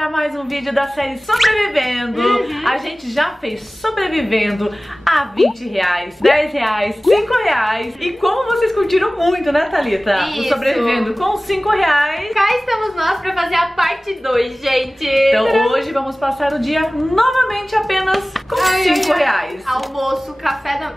para mais um vídeo da série Sobrevivendo. Uhum. A gente já fez Sobrevivendo a 20 reais, 10 reais, 5 reais. E como vocês curtiram muito, né, Thalita? Isso. O Sobrevivendo com 5 reais. Cá estamos nós para fazer a parte 2, gente. Então hoje vamos passar o dia novamente apenas com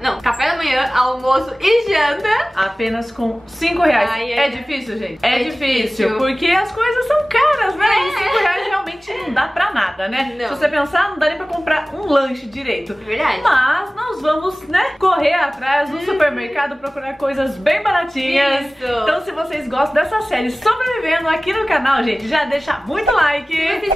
Não, café da manhã, almoço e janta. Apenas com 5 reais. Ai, é... é... difícil, gente? É, É difícil, difícil. porque as coisas são caras, né? É. E 5 reais realmente não dá pra nada, né? Não. Se você pensar, não dá nem pra comprar um lanche direito. Verdade. Mas nós vamos, né, correr atrás no supermercado procurar coisas bem baratinhas. Isso. Então, se vocês gostam dessa série Sobrevivendo aqui no canal, gente, já deixa muito like. Se vocês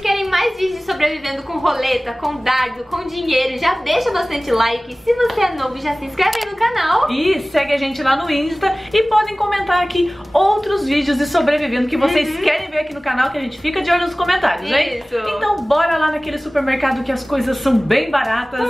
querem mais vídeos de sobrevivendo com roleta, com dardo, com dinheiro, já deixa bastante like. Se você é novo, já se inscreve aí no canal. E segue a gente lá no Insta e podem comentar aqui outros vídeos de sobrevivendo que vocês querem ver aqui no canal, que a gente fica de olho nos comentários, hein? Isso. Então bora lá naquele supermercado que as coisas são bem baratas.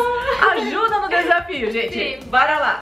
Ajuda no desafio, gente. Sim. Bora lá.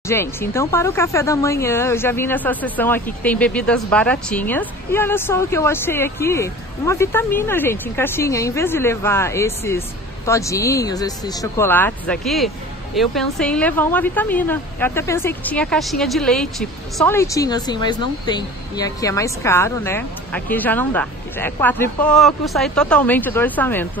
Gente, então para o café da manhã, eu já vim nessa seção aqui que tem bebidas baratinhas. E olha só o que eu achei aqui, uma vitamina, gente, em caixinha. Em vez de levar esses todinhos, esses chocolates aqui, eu pensei em levar uma vitamina. Eu até pensei que tinha caixinha de leite, só leitinho assim, mas não tem. E aqui é mais caro, né? Aqui já não dá. É quatro e pouco, sai totalmente do orçamento,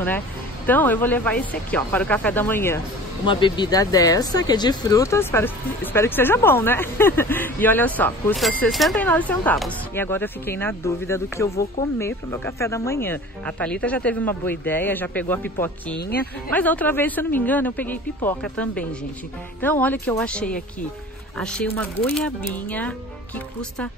né? Então eu vou levar esse aqui, ó, para o café da manhã. Uma bebida dessa, que é de frutas, espero, espero que seja bom, né? e olha só, custa 69 centavos. E agora eu fiquei na dúvida do que eu vou comer pro meu café da manhã. A Thalita já teve uma boa ideia, já pegou a pipoquinha, mas outra vez, se eu não me engano, eu peguei pipoca também, gente. Então olha o que eu achei aqui. Achei uma goiabinha que custa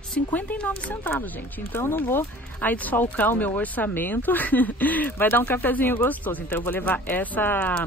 59 centavos, gente. Então não vou aí desfalcar o meu orçamento. Vai dar um cafezinho gostoso. Então eu vou levar essa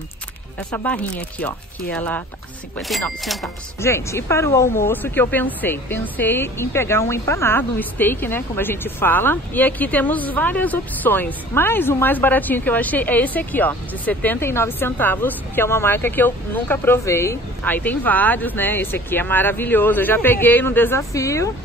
essa barrinha aqui, ó, que ela tá 59 centavos. Gente, e para o almoço que eu pensei? Pensei em pegar um empanado, um steak, né, como a gente fala. E aqui temos várias opções, mas o mais baratinho que eu achei é esse aqui, ó, de 79 centavos, que é uma marca que eu nunca provei. Aí tem vários, né, esse aqui é maravilhoso. Eu já peguei no desafio,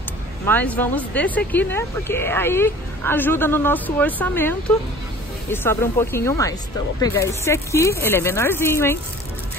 mas vamos desse aqui, né, porque aí ajuda no nosso orçamento e sobra um pouquinho mais. Então vou pegar esse aqui, ele é menorzinho, hein?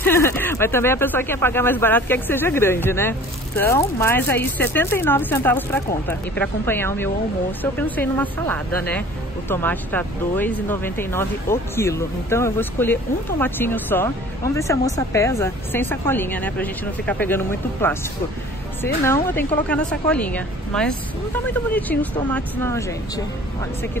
Mas também a pessoa que quer pagar mais barato quer que seja grande, né? Então, mais aí 79 centavos pra conta. E pra acompanhar o meu almoço, eu pensei numa salada, né? O tomate tá R$ 2,99 o quilo. Então eu vou escolher um tomatinho só. Vamos ver se a moça pesa sem sacolinha, né? Pra gente não ficar pegando muito plástico. Se não, eu tenho que colocar na sacolinha. Mas não tá muito bonitinho os tomates não, gente. Olha, esse aqui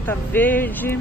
tá verde.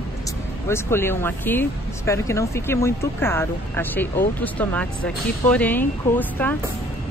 Vou escolher um aqui, espero que não fique muito caro. Achei outros tomates aqui, porém custa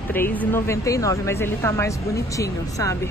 R$3,99, mas ele tá mais bonitinho, sabe?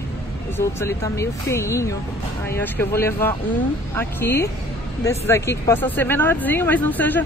Os outros ali tá meio feinho. Aí acho que eu vou levar um aqui, desses aqui que possa ser menorzinho, mas não seja,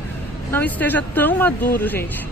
não esteja tão maduro, gente.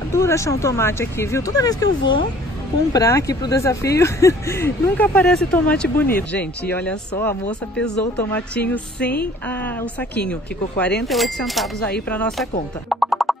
É duro achar um tomate aqui, viu? Toda vez que eu vou comprar aqui pro desafio, nunca aparece tomate bonito. Gente, e olha só, a moça pesou o tomatinho sem a, o saquinho. Ficou 48 centavos aí pra nossa conta.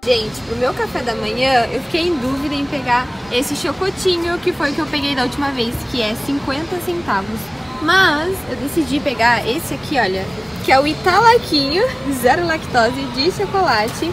Gente, pro meu café da manhã, eu fiquei em dúvida em pegar esse chocotinho, que foi o que eu peguei da última vez, que é 50 centavos. Mas eu decidi pegar esse aqui, olha, que é o Italaquinho, zero lactose de chocolate.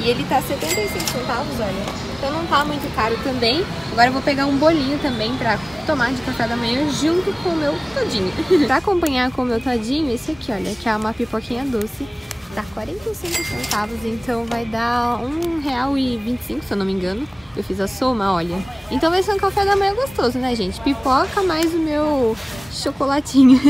E ele tá 75 centavos, olha. Então não tá muito caro também. Agora eu vou pegar um bolinho também pra tomar de café da manhã junto com o meu todinho. pra acompanhar com o meu todinho, esse aqui, olha, que é uma pipoquinha doce. Dá 45 centavos, então vai dar R$1,25, se eu não me engano. Eu fiz a soma, olha. Então vai ser um café da manhã gostoso, né, gente? Pipoca mais o meu chocolatinho.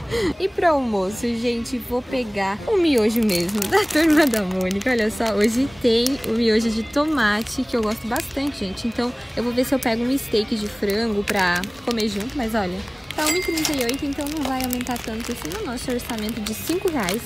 e pro almoço, gente, vou pegar o miojo mesmo, da Turma da Mônica. Olha só, hoje tem o miojo de tomate, que eu gosto bastante, gente. Então eu vou ver se eu pego um steak de frango pra comer junto, mas olha... Tá 1,38, então não vai aumentar tanto assim no nosso orçamento de 5 reais.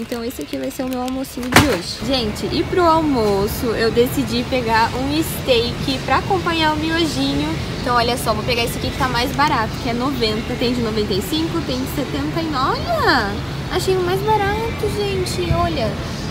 Então esse aqui vai ser o meu almocinho de hoje. Gente, e pro almoço eu decidi pegar um steak pra acompanhar o miojinho. Então olha só, vou pegar esse aqui que tá mais barato, que é 90. Tem de 95, tem de 79. Olha, achei o mais barato, gente. Olha,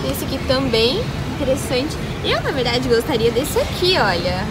esse aqui também, interessante. Eu, na verdade, gostaria desse aqui, olha.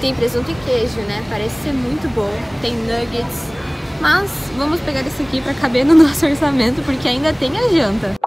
Tem presunto e queijo, né? Parece ser muito bom. Tem nuggets. Mas vamos pegar esse aqui pra caber no nosso orçamento, porque ainda tem a janta.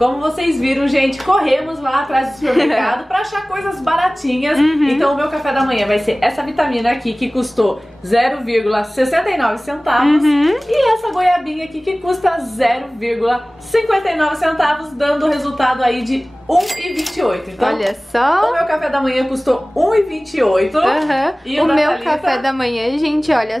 Como vocês viram, gente, corremos lá atrás do supermercado pra achar coisas baratinhas. Então o meu café da manhã vai ser essa vitamina aqui que custou 0,69 centavos. E essa goiabinha aqui que custa 0,59 centavos, dando o resultado aí de 1,28. Então, Olha o só. meu café da manhã custou 1,28. Aham. E O o meu Thalita? café da manhã, gente, olha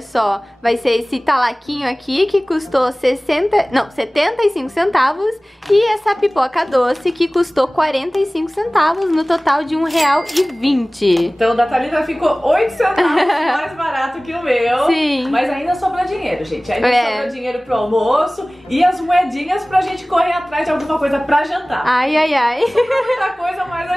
só, vai ser esse talaquinho aqui que custou 60, não, 75 centavos e essa pipoca doce que custou 45 centavos, no total de R$1,20. Então o da Thalita ficou 8 centavos mais barato que o meu. Sim. Mas ainda sobra dinheiro, gente. Ainda É. sobra dinheiro pro almoço e as moedinhas pra gente correr atrás de alguma coisa pra jantar. Ai, ai, ai. Muita coisa, mas a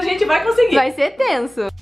gente vai conseguir. Vai ser tenso.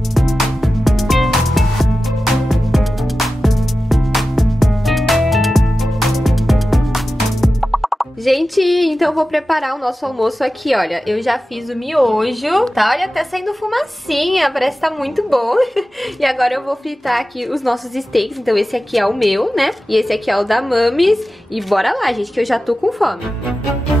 Então eu vou preparar o nosso almoço aqui, olha. Eu já fiz o miojo, tá? Olha, até saindo fumacinha, parece que tá muito bom. e agora eu vou fritar aqui os nossos steaks. Então esse aqui é o meu, né? E esse aqui é o da Mamis. E bora lá, gente, que eu já tô com fome. Gente,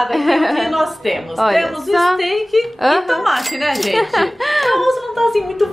Lado aqui, o que nós temos? Olha temos só. steak e tomate, né, gente? o almoço não tá assim muito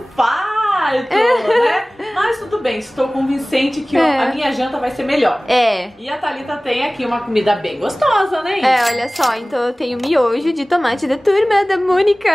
farto, né? Mas tudo bem, estou convincente que É. a minha janta vai ser melhor. É. E a Thalita tem aqui uma comida bem gostosa, né? É, olha só, então eu tenho miojo de tomate da turma da Mônica.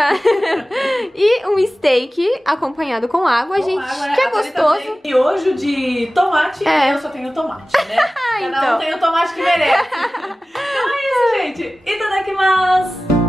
e um steak acompanhado com água, Com gente, água, né? que é gostoso. tem miojo de tomate É. e eu só tenho tomate, né? Cada então. um tem o tomate que merece. então é isso, gente. Itadakimasu!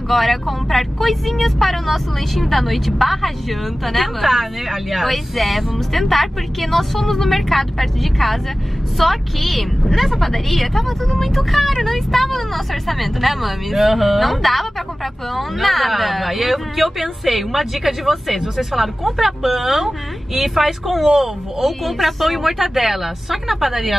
Agora comprar coisinhas para o nosso lanchinho da noite barra janta, né, mano? Tentar, né? Aliás. Pois é, vamos tentar, porque nós fomos no mercado perto de casa, só que nessa padaria tava tudo muito caro, não estava no nosso orçamento, né, mames? Aham. Não dava pra comprar pão, Não nada. dava. E aí, o que eu pensei, uma dica de vocês. Vocês falaram, compra pão Uhum. e faz com ovo. Ou compra Isso. pão e mortadela. Só que na padaria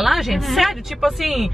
lá, gente, Uhum. sério, tipo assim.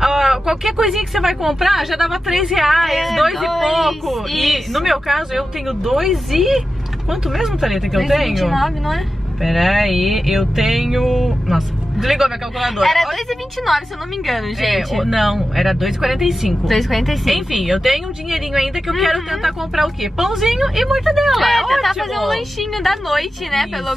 Ah, qualquer coisinha que você vai comprar já dava 3 reais, É, dois e dois, pouco. isso. E no meu caso, eu tenho dois e. Quanto mesmo, Thalita, que eu tenho? 2,29, não é? Peraí, eu tenho. Nossa, desligou minha calculadora. Era Olha- 2,29, se eu não me engano, É, gente. o- não, era 2,45. 2,45. Enfim, eu tenho um dinheirinho ainda que eu Uhum. quero tentar comprar o quê? Pãozinho e mortadela. É, É, tentar ótimo. fazer um lanchinho da noite, né? Pelo Isso.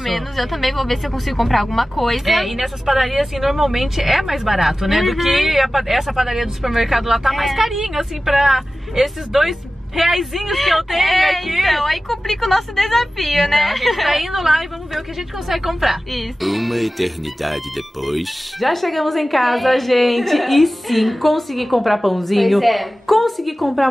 menos. Eu também vou ver se eu consigo comprar alguma coisa. É, e nessas padarias, assim, normalmente é mais barato, né? Do Uhum. que a pa- essa padaria do supermercado lá tá É. mais carinho, assim, pra esses dois reaisinhos que eu tenho É, aqui. então, aí complica o nosso desafio, né? A gente tá indo lá e vamos ver o que a gente consegue comprar. Isso. Uma eternidade depois. Já chegamos em casa, gente. E sim, consegui comprar pãozinho. Pois é. Consegui comprar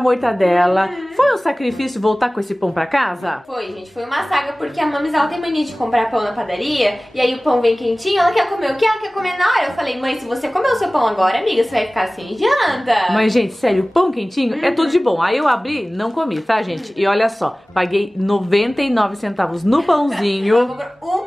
mortadela. Foi um sacrifício voltar com esse pão pra casa? Foi, gente, foi uma saga porque a Mamis ela tem mania de comprar pão na padaria e aí o pão vem quentinho, ela quer comer o que ela quer comer na hora. Eu falei, mãe, se você comer o seu pão agora, amiga, você vai ficar sem janta. Mas, gente, sério, pão quentinho é tudo de bom. Aí eu abri, não comi, tá, gente? E olha só, paguei 99 centavos no pãozinho.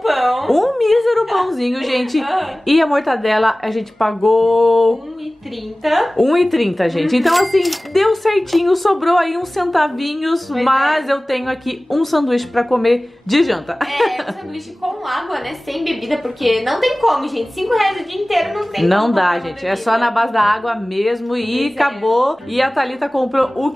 Um pão. Um mísero pãozinho, gente. Ah. E a mortadela a gente pagou 1,30. 1,30, gente. Então, assim, deu certinho, sobrou aí uns centavinhos, Pois mas eu tenho aqui um sanduíche pra comer de janta. É, um sanduíche com água, né? Sem bebida, porque não tem como, gente. 5 reais o dia inteiro não tem Não dá, gente. É só na base da água mesmo e Pois é. acabou. E a Thalita comprou o Como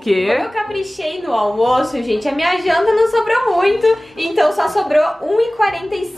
quê? eu caprichei no almoço, gente, a minha janta não sobrou muito, então só sobrou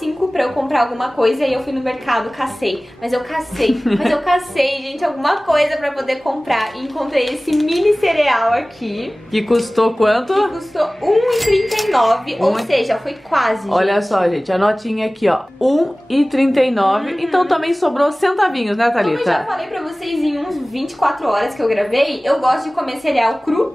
R$1,45 pra eu comprar alguma coisa. E aí eu fui no mercado, cacei. Mas eu cacei, mas eu cacei, gente, alguma coisa pra poder comprar. E encontrei esse mini cereal aqui. Que custou quanto? Que custou R$1,39, Um ou seja, foi quase, Olha gente. só, gente, a notinha aqui, ó, 1,39. Então também sobrou centavinhos, né, Como eu já Thalita? falei pra vocês em uns 24 horas que eu gravei, eu gosto de comer cereal cru,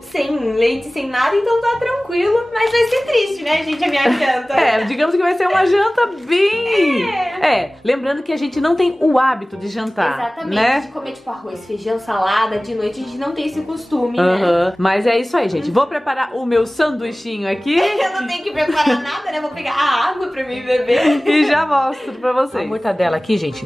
sem leite, sem nada, então tá tranquilo. Mas vai ser triste, né, gente, a minha janta. É, digamos que vai ser uma janta bem... É. É, lembrando que a gente não tem o hábito de jantar, Exatamente, né? de comer tipo arroz, feijão, salada, de noite a gente não tem esse costume, né? Aham. Mas é isso aí, gente. Vou preparar o meu sanduichinho aqui Eu não tenho que preparar nada, né? Vou pegar a água pra mim beber. e já mostro pra vocês. A mortadela aqui, gente,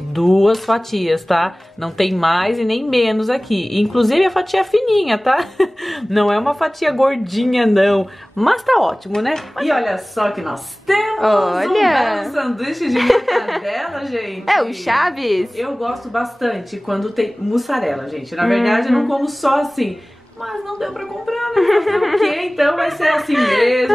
duas fatias, tá? Não tem mais e nem menos aqui. Inclusive a fatia é fininha, tá? Não é uma fatia gordinha, não. Mas tá ótimo, né? E olha só que nós temos um Olha. belo sanduíche de mortadela, gente. É, o Chaves. Eu gosto bastante quando tem mussarela, gente. Na verdade, Uhum. eu não como só assim. Mas não deu pra comprar, né? Fazer o quê? Então vai ser assim mesmo.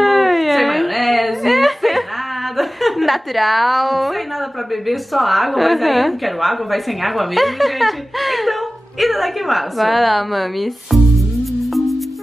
Ai, sem ai. maionese, sem nada. Natural. Sem nada pra beber, só água. Mas aí eu não quero água, vai sem água mesmo, gente. Então, ida daqui massa. Vai lá, mames.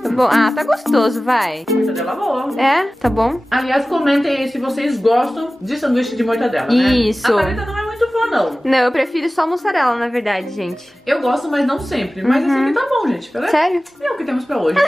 Tá bom. Ah, tá gostoso, vai. Mortadela boa. É? Tá bom? Aliás, comentem aí se vocês gostam de sanduíche de mortadela, né? Isso. A Thalita não é muito fã, não. Não, eu prefiro só mussarela, na verdade, gente. Eu gosto, mas não sempre. Mas assim que tá bom, gente. Beleza? Sério? É o que temos pra hoje.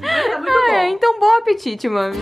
Tá muito bom. É, então bom apetite, mames.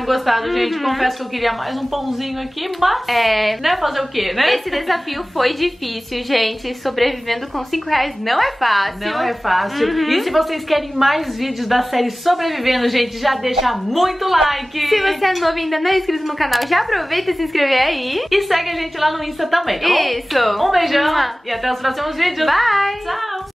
Tenham gostado, gente. Confesso que eu queria mais um pãozinho aqui, mas... É. Né, fazer o quê, né? Esse desafio foi difícil, gente. Sobrevivendo com 5 reais não é fácil. Não é fácil. Uhum. E se vocês querem mais vídeos da série Sobrevivendo, gente, já deixa muito like. Se você é novo e ainda não é inscrito no canal, já aproveita e se inscrever aí. E segue a gente lá no Insta também, tá? Isso. Um beijão Mua. e até os próximos vídeos. Bye. Tchau.